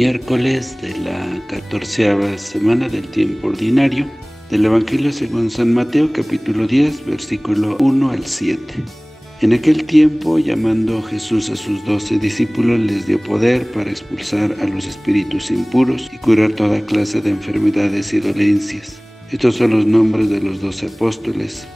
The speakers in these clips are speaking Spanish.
miércoles de la catorceava semana del tiempo ordinario del Evangelio según San Mateo capítulo 10 versículo 1 al 7. En aquel tiempo, llamando Jesús a sus doce discípulos, les dio poder para expulsar a los espíritus impuros y curar toda clase de enfermedades y dolencias. Estos son los nombres de los doce apóstoles.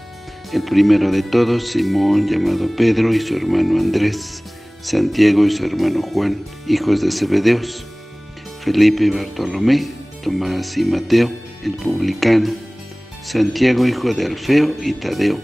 El primero de todos, Simón, llamado Pedro, y su hermano Andrés, Santiago y su hermano Juan, hijos de Zebedeos, Felipe y Bartolomé, Tomás y Mateo, el publicano, Santiago hijo de Alfeo y Tadeo,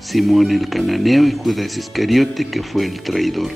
Simón el cananeo y Judas Iscariote que fue el traidor.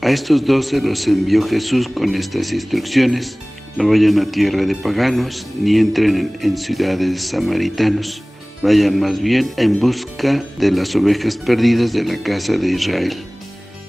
A estos doce los envió Jesús con estas instrucciones, no vayan a tierra de paganos, ni entren en ciudades samaritanos, vayan más bien en busca de las ovejas perdidas de la casa de Israel.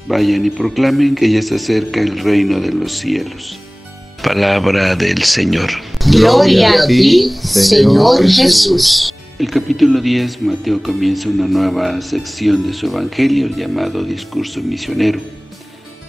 Vayan y proclamen que ya se acerca el reino de los cielos. Palabra del Señor. Gloria a ti, Señor Jesús. El capítulo 10, Mateo comienza una nueva sección de su evangelio llamado Discurso Misionero.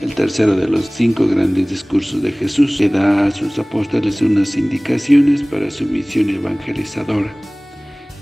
El tercero de los cinco grandes discursos de Jesús que da a sus apóstoles unas indicaciones para su misión evangelizadora.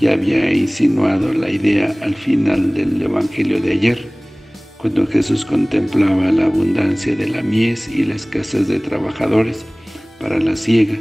Ya había insinuado la idea al final del evangelio de ayer, cuando Jesús contemplaba la abundancia de la mies y la escasez de trabajadores, para la siega,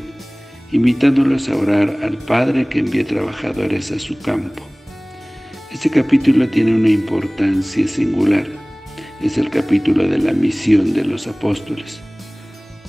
invitándolos a orar al Padre que envíe trabajadores a su campo. Este capítulo tiene una importancia singular. Es el capítulo de la misión de los apóstoles.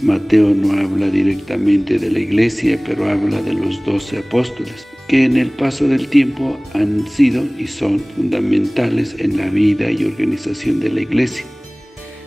Mateo no habla directamente de la iglesia, pero habla de los doce apóstoles, que en el paso del tiempo han sido y son fundamentales en la vida y organización de la iglesia.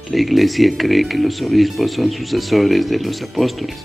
La iglesia cree que los obispos son sucesores de los apóstoles.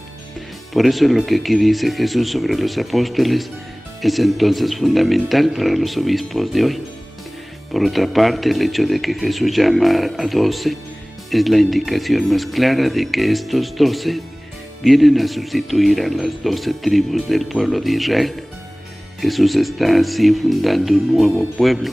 Por eso lo que aquí dice Jesús sobre los apóstoles es entonces fundamental para los obispos de hoy. Por otra parte, el hecho de que Jesús llama a doce es la indicación más clara de que estos doce vienen a sustituir a las doce tribus del pueblo de Israel. Jesús está así fundando un nuevo pueblo,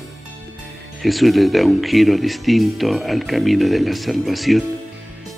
Jesús les da un giro distinto al camino de la salvación.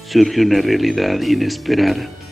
Surge una realidad inesperada.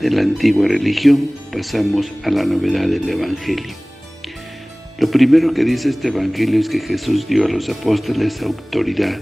De la antigua religión pasamos a la novedad del Evangelio. Lo primero que dice este Evangelio es que Jesús dio a los apóstoles autoridad.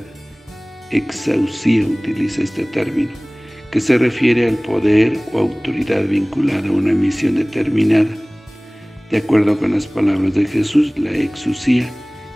Exausía utiliza este término, que se refiere al poder o autoridad vinculada a una misión determinada. De acuerdo con las palabras de Jesús, la exusía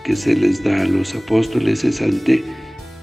que se les da a los apóstoles es ante,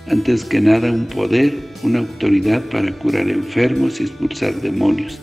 antes que nada un poder, una autoridad para curar enfermos y expulsar demonios,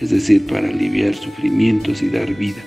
es decir, para aliviar sufrimientos y dar vida.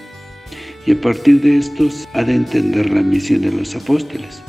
Y a partir de estos ha de entender la misión de los apóstoles.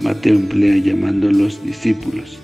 Mateo emplea llamándolos discípulos,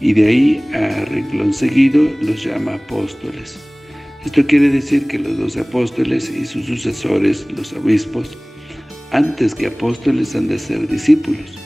y de ahí a renglón seguido los llama apóstoles. Esto quiere decir que los dos apóstoles y sus sucesores, los obispos, antes que apóstoles han de ser discípulos,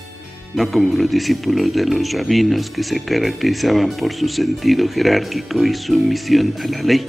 no como los discípulos de los rabinos que se caracterizaban por su sentido jerárquico y sumisión a la ley,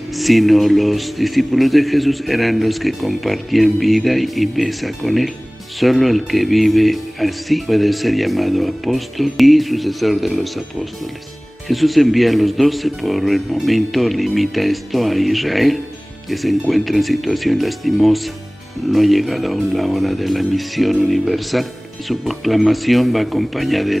sino los discípulos de Jesús eran los que compartían vida y mesa con Él. Solo el que vive así puede ser llamado apóstol y sucesor de los apóstoles. Jesús envía a los doce, por el momento limita esto a Israel, que se encuentra en situación lastimosa no ha llegado aún la hora de la misión universal. Su proclamación va acompañada de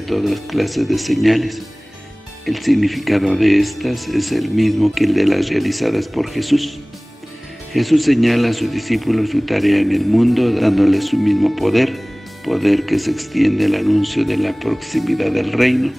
todas clases de señales. El significado de estas es el mismo que el de las realizadas por Jesús. Jesús señala a sus discípulos su tarea en el mundo, dándoles su mismo poder, poder que se extiende al anuncio de la proximidad del reino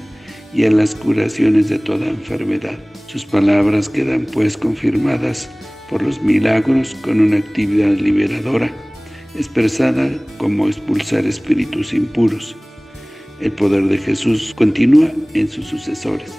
y a las curaciones de toda enfermedad. Sus palabras quedan pues confirmadas por los milagros con una actividad liberadora, expresada como expulsar espíritus impuros. El poder de Jesús continúa en sus sucesores.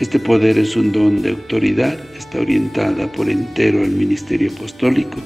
Este poder es un don de autoridad, está orientada por entero al ministerio apostólico,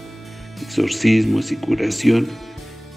exorcismos y curación,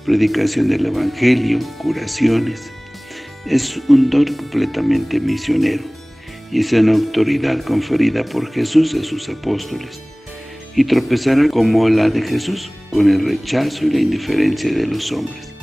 predicación del Evangelio, curaciones. Es un don completamente misionero y es una autoridad conferida por Jesús a sus apóstoles y tropezará como la de Jesús, con el rechazo y la indiferencia de los hombres.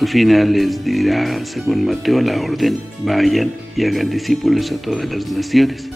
Al final les dirá, según Mateo, la orden, vayan y hagan discípulos a todas las naciones.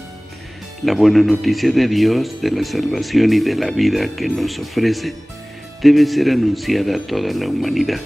La buena noticia de Dios, de la salvación y de la vida que nos ofrece, debe ser anunciada a toda la humanidad.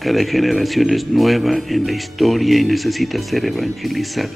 Cada generación es nueva en la historia y necesita ser evangelizada.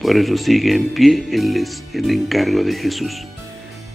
Por eso sigue en pie el, el encargo de Jesús.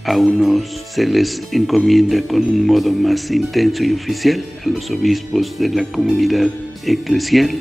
A unos se les encomienda con un modo más intenso y oficial a los obispos de la comunidad eclesial,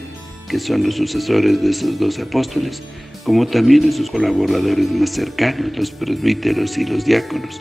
que son los sucesores de esos dos apóstoles, como también a sus colaboradores más cercanos, los presbíteros y los diáconos,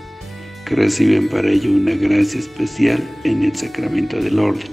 que reciben para ello una gracia especial en el sacramento del orden.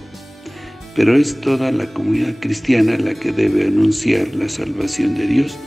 Pero es toda la comunidad cristiana la que debe anunciar la salvación de Dios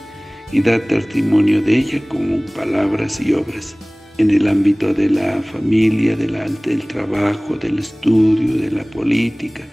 y dar testimonio de ella con palabras y obras, en el ámbito de la familia, del trabajo, del estudio, de la política,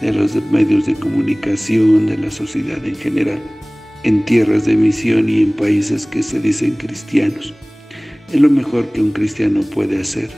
de los medios de comunicación, de la sociedad en general en tierras de misión y en países que se dicen cristianos. Es lo mejor que un cristiano puede hacer,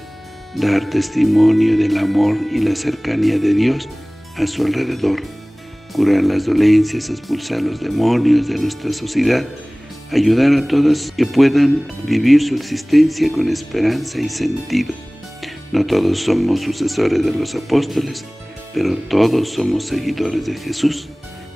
dar testimonio del amor y la cercanía de Dios a su alrededor, curar las dolencias, expulsar los demonios de nuestra sociedad, ayudar a todas que puedan vivir su existencia con esperanza y sentido. No todos somos sucesores de los apóstoles, pero todos somos seguidores de Jesús.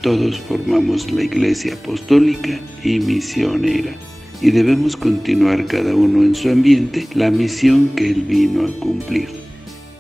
Todos formamos la Iglesia Apostólica y Misionera y debemos continuar cada uno en su ambiente la misión que Él vino a cumplir.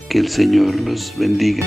Que el Señor los bendiga.